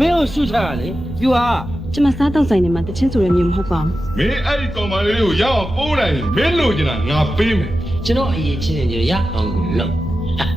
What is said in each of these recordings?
မင်းကိုရှုချတာလေပြူဟာကျမစားတော့ဆိုင်နေမှာတချင်းဆိုရမျိုးမဟုတ်ပါဘူးမင်းအဲ့ဒီကောင်မလေးကိုရအောင်ပိုးလိုက်ရင်မင်းလိုချင်တာငါပေးမယ်ကျွန်တော်အရင်ချင်းနေကြရအောင်ကိုလို့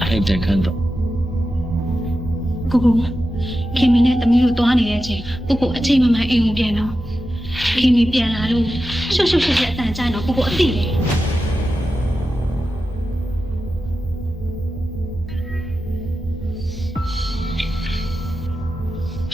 အဲ့တခန်းတော့ကိုကိုခင်မီနဲ့တမီးတို့သွားနေတဲ့အချိန်ကိုကိုအချိန်မမှန်အိမ်ကိုပြန်တော့ခင်မီပြန်လာလို့ရှုပ်ရှုပ်ရှက်ရှက်အတန်ကြာတော့ကိုကိုအသိတယ်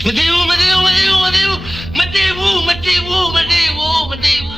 မတည်ဘူးမတည်ဘူးမတည်ဘူးမတည်ဘူးမတည်ဘူးမတည်ဘူးမတည်ဘူးမတည်ဘူး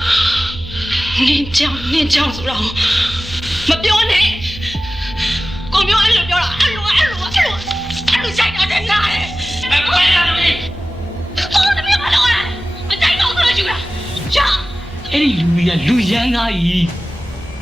နင်းကြောင်နင်းကြောင်ဆိုတော့မပြောနဲ့ကိုမျိုးအဲ့လိုပြောတာအဲ့လိုအဲ့လိုအဲ့လိုအဲ့လိုဆိုင်တော့တဲ့နားတယ်အကွဲလာပြီဟိုတမီးမလို့လားမကြိုက်တော့ဆိုလို့ယူတာရှာအဲ့ဒီလူကြီးကလူရန်ကားကြီး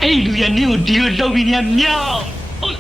အဲ့ဒီလူရန်နင်းကိုဒီလိုလှုပ်ပြီးနေရမြောက်ဟုတ်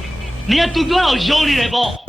နေကသူပြောတော့ယုံနေတယ်ပေါ့မပြော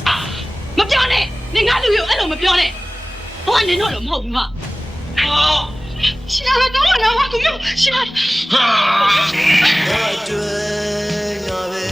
နဲ့နင်ငါလူရောအဲ့လိုမပြောနဲ့ဟိုကနင်တို့လို့မဟုတ်ဘူးမအော်ရှင်လာတော့လာပါကိုမျိုးရှင်လာဟာတွေ့ငါပဲ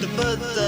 တပတ်တာ